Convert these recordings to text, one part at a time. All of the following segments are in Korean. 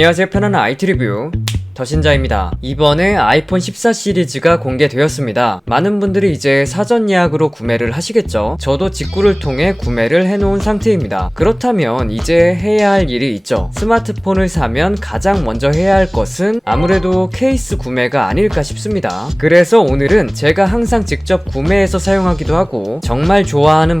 안녕하세요 편안한 IT 리뷰 더신자입니다. 이번에 아이폰 14 시리즈가 공개되었습니다. 많은 분들이 이제 사전 예약으로 구매를 하시겠죠. 저도 직구를 통해 구매를 해놓은 상태입니다. 그렇다면 이제 해야 할 일이 있죠. 스마트폰을 사면 가장 먼저 해야 할 것은 아무래도 케이스 구매가 아닐까 싶습니다. 그래서 오늘은 제가 항상 직접 구매해서 사용하기도 하고 정말 좋아하는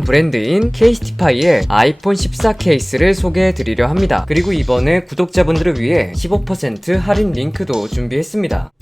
브랜드인 케이스티파이의 아이폰 14 케이스를 소개해 드리려 합니다. 그리고 이번에 구독자분들을 위해 15% 할인 링크 도 준비했습니다.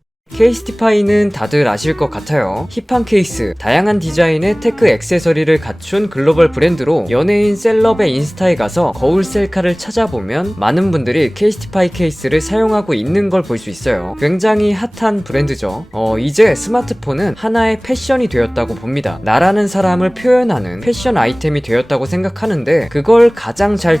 케이스티파이는 다들 아실 것 같아요. 힙한 케이스, 다양한 디자인의 테크 액세서리를 갖춘 글로벌 브랜드로 연예인 셀럽의 인스타에 가서 거울 셀카를 찾아보면 많은 분들이 케이스티파이 케이스를 사용하고 있는 걸 볼 수 있어요. 굉장히 핫한 브랜드죠. 어, 이제 스마트폰은 하나의 패션이 되었다고 봅니다. 나라는 사람을 표현하는 패션 아이템이 되었다고 생각하는데 그걸 가장 잘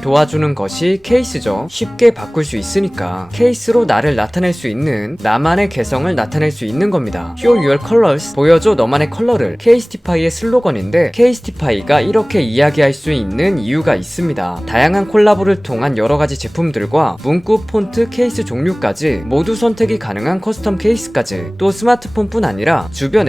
도와주는 것이 케이스죠. 쉽게 바꿀 수 있으니까 케이스로 나를 나타낼 수 있는 나만의 개성을 나타낼 수 있는 겁니다. Show your colors. 보여줘 너만의 컬러를. 케이스티파이의 슬로건인데 케이스티파이가 이렇게 이야기할 수 있는 이유가 있습니다. 다양한 콜라보를 통한 여러 가지 제품들과 문구, 폰트, 케이스 종류까지 모두 선택이 가능한 커스텀 케이스까지 또 스마트폰뿐 아니라 주변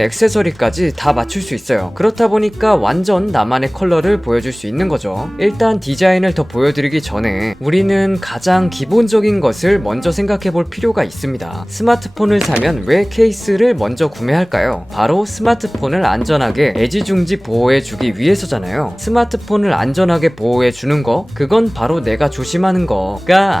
액세서리까지 다 맞출 수 있어요. 그렇다 보니까 완전 나만의 컬러를 보여줄 수 있는 거죠. 일단 디자인을 더 보여드리기 전에 우리는 가장 기본적인 것을 먼저 생각해 볼 필요가 있습니다. 스마트폰을 사면 왜 케이스를 먼저 구매할까요? 바로 스마트폰을 안전하게 애지중지 보호해 주기 위해서잖아요. 스마트폰을 안전하게 보호해 주는 거, 그건 바로 내가 조심하는 거가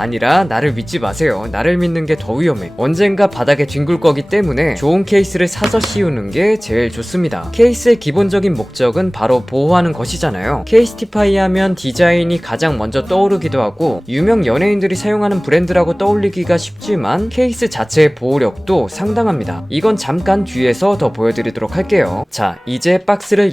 아니라 나를 믿지 마세요. 나를 믿는 게 더 위험해. 언젠가 바닥에 뒹굴 거기 때문에 좋은 케이스를 사서 씌우는 게 제일 좋습니다. 케이스의 기본적인 목적은 바로 보호하는 것이잖아요. 케이스티파이 하면 디자인이 가장 먼저 떠오르기도 하고 유명 연예인들이 사용하는 브랜드라고 떠올리기가 쉽지만 케이스 자체의 보호력도 상당 합니다. 이건 잠깐 뒤에서 더 보여드리도록 할게요. 자, 이제 박스를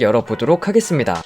열어보도록 하겠습니다.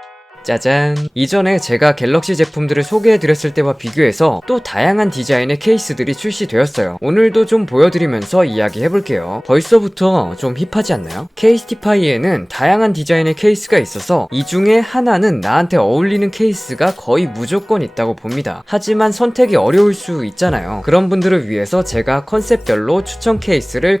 짜잔. 이전에 제가 갤럭시 제품들을 소개해드렸을 때와 비교해서 또 다양한 디자인의 케이스들이 출시되었어요. 오늘도 좀 보여드리면서 이야기해볼게요. 벌써부터 좀 힙하지 않나요? 케이스티파이에는 다양한 디자인의 케이스가 있어서 이 중에 하나는 나한테 어울리는 케이스가 거의 무조건 있다고 봅니다. 하지만 선택이 어려울 수 있잖아요. 그런 분들을 위해서 제가 컨셉별로 추천 케이스를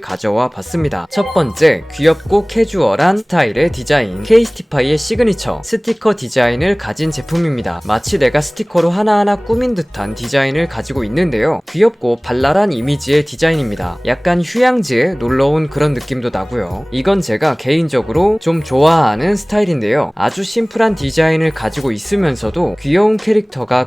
가져와 봤습니다. 첫 번째, 귀엽고 캐주얼한 스타일의 디자인. 케이스티파이의 시그니처, 스티커 디자인 디자인을 가진 제품입니다. 마치 내가 스티커로 하나하나 꾸민 듯한 디자인을 가지고 있는데요. 귀엽고 발랄한 이미지의 디자인입니다. 약간 휴양지에 놀러온 그런 느낌도 나고요. 이건 제가 개인적으로 좀 좋아하는 스타일인데요. 아주 심플한 디자인을 가지고 있으면서도 귀여운 캐릭터가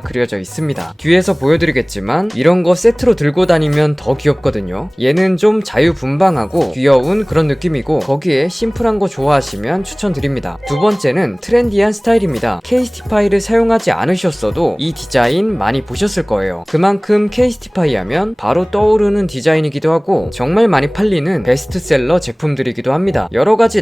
그려져 있습니다. 뒤에서 보여드리겠지만 이런 거 세트로 들고 다니면 더 귀엽거든요. 얘는 좀 자유분방하고 귀여운 그런 느낌이고 거기에 심플한 거 좋아하시면 추천드립니다. 두 번째는 트렌디한 스타일입니다. 케이스티파이를 사용하지 않으셨어도 이 디자인 많이 보셨을 거예요. 그만큼 케이스티파이 하면 바로 떠오르는 디자인이기도 하고 정말 많이 팔리는 베스트셀러 제품들이기도 합니다. 여러 가지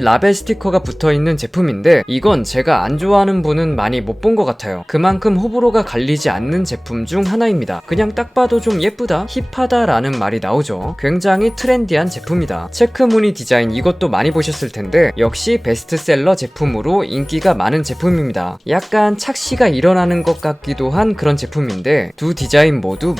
라벨 스티커가 붙어 있는 제품인데 이건 제가 안 좋아하는 분은 많이 못 본 것 같아요. 그만큼 호불호가 갈리지 않는 제품 중 하나입니다. 그냥 딱 봐도 좀 예쁘다, 힙하다라는 말이 나오죠. 굉장히 트렌디한 제품이다. 체크 무늬 디자인 이것도 많이 보셨을 텐데 역시 베스트셀러 제품으로 인기가 많은 제품입니다. 약간 착시가 일어나는 것 같기도 한 그런 제품인데 두 디자인 모두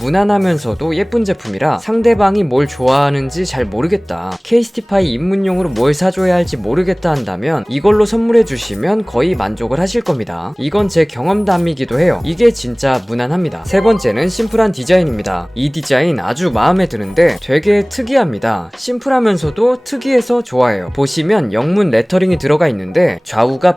무난하면서도 예쁜 제품이라 상대방이 뭘 좋아하는지 잘 모르겠다. 케이스티파이 입문용으로 뭘 사줘야 할지 모르겠다 한다면 이걸로 선물해 주시면 거의 만족을 하실 겁니다. 이건 제 경험담이기도 해요. 이게 진짜 무난합니다. 세 번째는 심플한 디자인입니다. 이 디자인 아주 마음에 드는데 되게 특이합니다. 심플하면서도 특이해서 좋아해요. 보시면 영문 레터링이 들어가 있는데 좌우가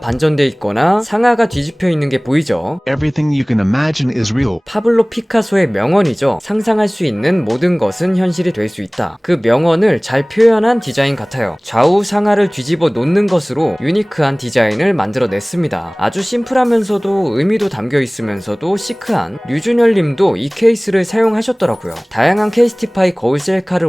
반전돼 있거나 상하가 뒤집혀 있는 게 보이죠? Everything you can imagine is real. 파블로 피카소의 명언이죠. 상상할 수 있는 모든 것은 현실이 될 수 있다. 그 명언을 잘 표현한 디자인 같아요. 좌우 상하를 뒤집어 놓는 것으로 유니크한 디자인을 만들어냈습니다. 아주 심플하면서도 의미도 담겨 있으면서도 시크한 류준열 님도 이 케이스를 사용하셨더라고요. 다양한 케이스티파이 거울 셀카를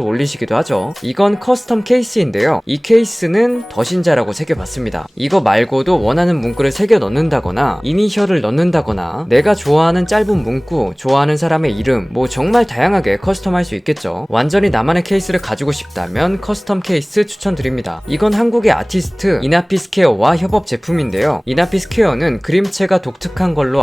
올리시기도 하죠. 이건 커스텀 케이스인데요. 이 케이스는 더신자라고 새겨봤습니다. 이거 말고도 원하는 문구를 새겨 넣는다 넣는다거나 이니셜을 넣는다거나 내가 좋아하는 짧은 문구, 좋아하는 사람의 이름 뭐 정말 다양하게 커스텀할 수 있겠죠. 완전히 나만의 케이스를 가지고 싶다면 커스텀 케이스 추천드립니다. 이건 한국의 아티스트 이나피스케어와 협업 제품인데요. 이나피스케어는 그림체가 독특한 걸로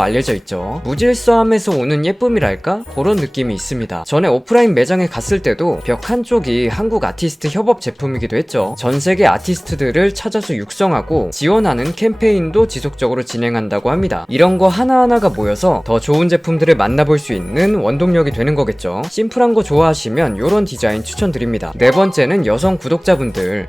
알려져 있죠. 무질서함에서 오는 예쁨이랄까? 그런 느낌이 있습니다. 전에 오프라인 매장에 갔을 때도 벽 한쪽이 한국 아티스트 협업 제품이기도 했죠. 전 세계 아티스트들을 찾아서 육성하고 지원하는 캠페인도 지속적으로 진행 한다고 합니다. 이런 거 하나하나가 모여서 더 좋은 제품들을 만나볼 수 있는 원동력이 되는 거겠죠. 심플한 거 좋아하시면 이런 디자인 추천드립니다. 네 번째는 여성 구독자분들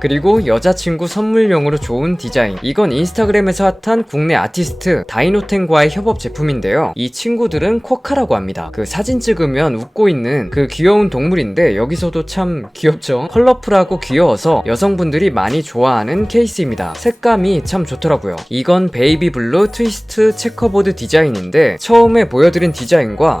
그리고 여자친구 선물용으로 좋은 디자인. 이건 인스타그램에서 핫한 국내 아티스트 다이노텐과의 협업 제품인데요. 이 친구들은 코카라고 합니다. 그 사진 찍으면 웃고 있는 그 귀여운 동물인데 여기서도 참 귀엽죠. 컬러풀하고 귀여워서 여성분들이 많이 좋아하는 케이스입니다. 색감이 참 좋더라고요. 이건 베이비 블루 트위스트 체커보드 디자인인데 처음에 보여드린 디자인과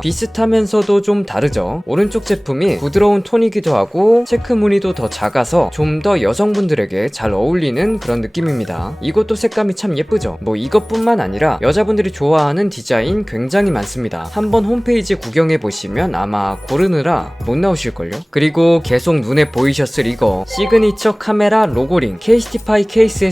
비슷하면서도 좀 다르죠. 오른쪽 제품이 부드러운 톤이기도 하고 체크 무늬도 더 작아서 좀 더 여성분들에게 잘 어울리는 그런 느낌입니다. 이것도 색감이 참 예쁘죠. 뭐 이것뿐만 아니라 여자분들이 좋아하는 디자인 굉장히 많습니다. 한번 홈페이지 구경해 보시면 아마 고르느라 못 나오실걸요? 그리고 계속 눈에 보이셨을 이거 시그니처 카메라 로고링 케이스티파이 케이스의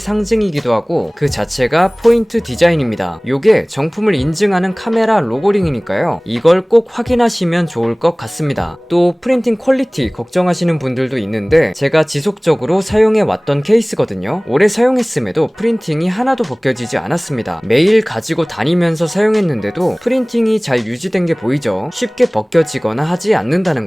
상징이기도 하고 그 자체가 포인트 디자인 입니다. 요게 정품을 인증하는 카메라 로고링이니까요. 이걸 꼭 확인하시면 좋을 것 같습니다. 또 프린팅 퀄리티 걱정하시는 분들도 있는데 제가 지속적으로 사용해 왔던 케이스거든요. 오래 사용했음에도 프린팅이 하나도 벗겨지지 않았습니다. 매일 가지고 다니면서 사용했는데도 프린팅이 잘 유지된 게 보이죠? 쉽게 벗겨지거나 하지 않는다는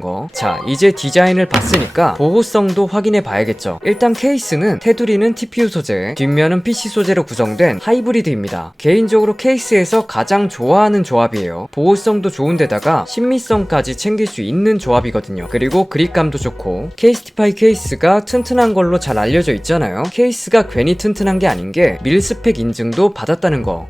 거. 자, 이제 디자인을 봤으니까 보호성도 확인해 봐야겠죠. 일단 케이스는 테두리는 TPU 소재, 뒷면은 PC 소재로 구성된 하이브리드입니다. 개인적으로 케이스에서 가장 좋아하는 조합이에요. 보호성도 좋은데다가 신미성까지 챙길 수 있는 조합이거든요. 그리고 그립감도 좋고 케이스티파이 케이스가 튼튼한 걸로 잘 알려져 있잖아요. 케이스가 괜히 튼튼한 게 아닌 게 밀스펙 인증도 받았다는 거.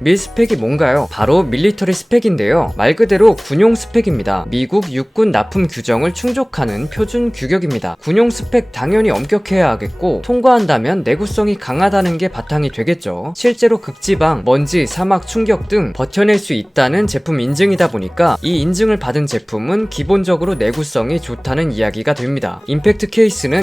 밀스펙이 뭔가요? 바로 밀리터리 스펙인데요. 말 그대로 군용 스펙입니다. 미국 육군 납품 규정을 충족하는 표준 규격입니다. 군용 스펙 당연히 엄격해야 하겠고 통과한다면 내구성이 강하다는 게 바탕이 되겠죠. 실제로 극지방, 먼지, 사막, 충격 등 버텨낼 수 있다는 제품 인증이다 보니까 이 인증을 받은 제품은 기본적으로 내구성이 좋다는 이야기가 됩니다. 임팩트 케이스는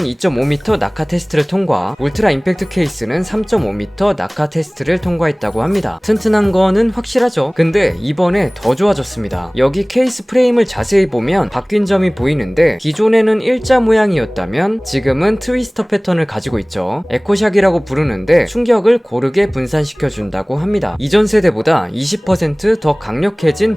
2.5m 낙하 테스트를 통과, 울트라 임팩트 케이스는 3.5m 낙하 테스트를 통과했다고 합니다. 튼튼한 거는 확실하죠. 근데 이번에 더 좋아졌습니다. 여기 케이스 프레임을 자세히 보면 바뀐 점이 보이는데 기존에는 일자 모양이었다면 지금은 트위스터 패턴을 가지고 있죠. 에코샥이라고 부르는데 충격을 고르게 분산시켜 준다고 합니다. 이전 세대보다 20%더 강력해진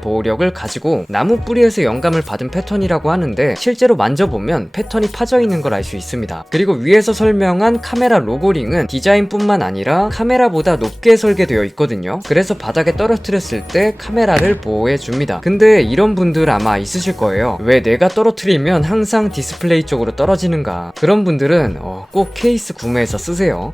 보호력을 가지고 나무 뿌리에서 영감을 받은 패턴이라고 하는데 실제로 만져보면 패턴이 파져 있는 걸 알 수 있습니다. 그리고 위에서 설명한 카메라 로고링은 디자인뿐만 아니라 카메라보다 높게 설계되어 있거든요. 그래서 바닥에 떨어뜨렸을 때 카메라를 보호해 줍니다. 근데 이런 분들 아마 있으실 거예요. 왜 내가 떨어뜨리면 항상 디스플레이 쪽으로 떨어지는가? 그런 분들은 어, 꼭 케이스 구매해서 쓰세요.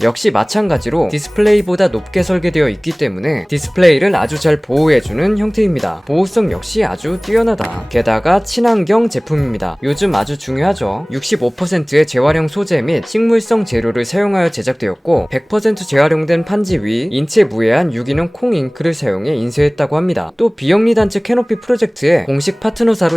역시 마찬가지로 디스플레이보다 높게 설계되어 있기 때문에 디스플레이를 아주 잘 보호해주는 형태입니다. 보호성 역시 아주 뛰어나다. 게다가 친환경 제품입니다. 요즘 아주 중요하죠. 65%의 재활용 소재 및 식물성 재료를 사용하여 제작되었고 100% 재활용된 판지 위 인체 무해한 유기농 콩 잉크를 사용해 인쇄했다고 합니다. 또 비영리 단체 캐노피 프로젝트의 공식 파트너사로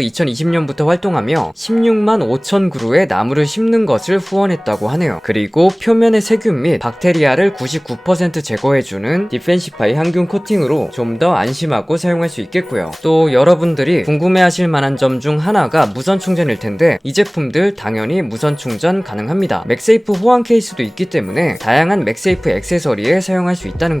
2020년부터 활동하며 16만 5천 그루의 나무를 심는 것을 후원했다고 하네요. 그리고 표면의 세균 및 박테리아를 99% 제거해주는 디펜시파이 항균 코팅으로 좀 더 안심하고 사용할 수 있겠고요. 또 여러분들이 궁금해하실 만한 점 중 하나가 무선 충전일 텐데 이 제품들 당연히 무선 충전 가능합니다. 맥세이프 호환 케이스도 있기 때문에 다양한 맥세이프 액세서리에 사용할 수 있다는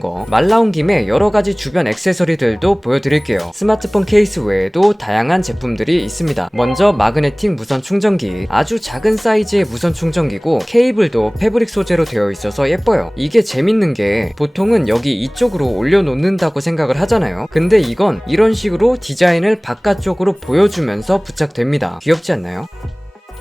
거. 말 나온 김에 여러 가지 주변 액세서리들도 보여드릴게요. 스마트폰 케이스 외에도 다양한 제품들이 있습니다. 먼저 마그네틱 무선 충전기. 아주 작은 사이즈의 무선 충전기고 케이블도 패브릭 소재로 되어 있어서 예뻐요. 이게 재밌는 게 보통은 여기 이쪽으로 올려 놓는다고 생각을 하잖아요. 근데 이건 이런 식으로 디자인을 바깥쪽으로 보여주면서 부착됩니다. 귀엽지 않나요?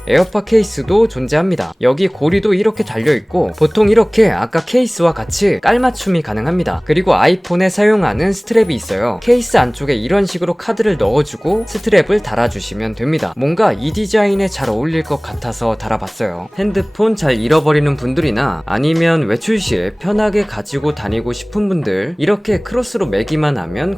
에어팟 케이스도 존재합니다. 여기 고리도 이렇게 달려있고 보통 이렇게 아까 케이스와 같이 깔맞춤이 가능합니다. 그리고 아이폰에 사용하는 스트랩이 있어요. 케이스 안쪽에 이런 식으로 카드를 넣어주고 스트랩을 달아주시면 됩니다. 뭔가 이 디자인에 잘 어울릴 것 같아서 달아봤어요. 핸드폰 잘 잃어버리는 분들이나 아니면 외출 시에 편하게 가지고 다니고 싶은 분들 이렇게 크로스로 매기만 하면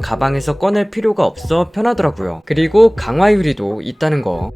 가방에서 꺼낼 필요가 없어 편하더라고요. 그리고 강화 유리도 있다는 거.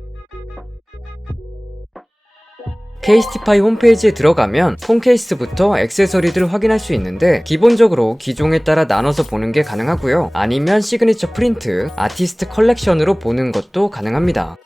케이스티파이 홈페이지에 들어가면 폰 케이스부터 액세서리들 확인할 수 있는데 기본적으로 기종에 따라 나눠서 보는 게 가능하고요. 아니면 시그니처 프린트, 아티스트 컬렉션으로 보는 것도 가능합니다.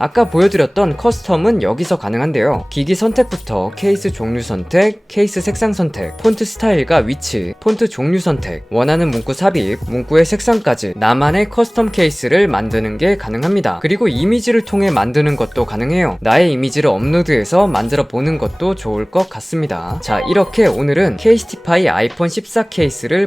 아까 보여드렸던 커스텀은 여기서 가능한데요. 기기 선택부터 케이스 종류 선택, 케이스 색상 선택, 폰트 스타일과 위치, 폰트 종류 선택, 원하는 문구 삽입, 문구의 색상까지 나만의 커스텀 케이스를 만드는 게 가능합니다. 그리고 이미지를 통해 만드는 것도 가능해요. 나의 이미지를 업로드해서 만들어 보는 것도 좋을 것 같습니다. 자, 이렇게 오늘은 케이스티파이 아이폰 14 케이스를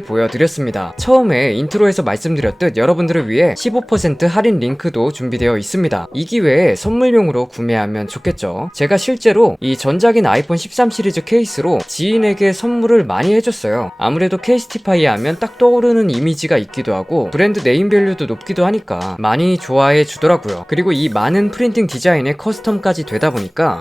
보여드렸습니다. 처음에 인트로에서 말씀드렸듯 여러분들을 위해 15% 할인 링크도 준비되어 있습니다. 이 기회에 선물용으로 구매하면 좋겠죠. 제가 실제로 이 전작인 아이폰 13 시리즈 케이스로 지인에게 선물을 많이 해줬어요. 아무래도 케이스티파이 하면 딱 떠오르는 이미지가 있기도 하고 브랜드 네임밸류도 높기도 하니까 많이 좋아해 주더라고요. 그리고 이 많은 프린팅 디자인에 커스텀까지 되다 보니까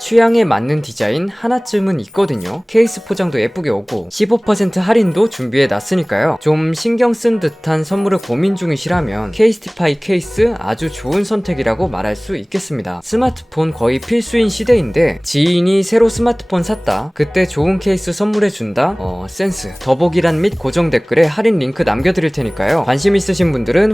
취향에 맞는 디자인 하나쯤은 있거든요. 케이스 포장도 예쁘게 오고 15% 할인도 준비해 놨으니까요. 좀 신경 쓴 듯한 선물을 고민 중이시라면 케이스티파이 케이스 아주 좋은 선택이라고 말할 수 있겠 습니다. 스마트폰 거의 필수인 시대인데 지인이 새로 스마트폰 샀다. 그때 좋은 케이스 선물해 준다. 어 센스. 더보기란 및 고정 댓글에 할인 링크 남겨드릴 테니까요. 관심 있으신 분들은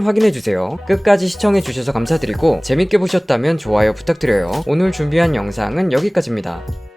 확인해 주세요. 끝까지 시청해 주셔서 감사드리고 재밌게 보셨다면 좋아요 부탁드려요. 오늘 준비한 영상은 여기까지입니다.